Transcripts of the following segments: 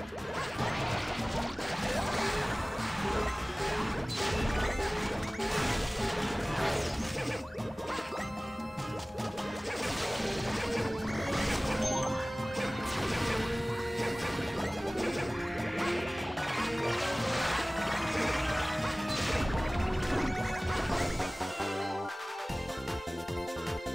Let's go.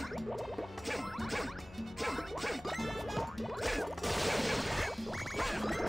Come on.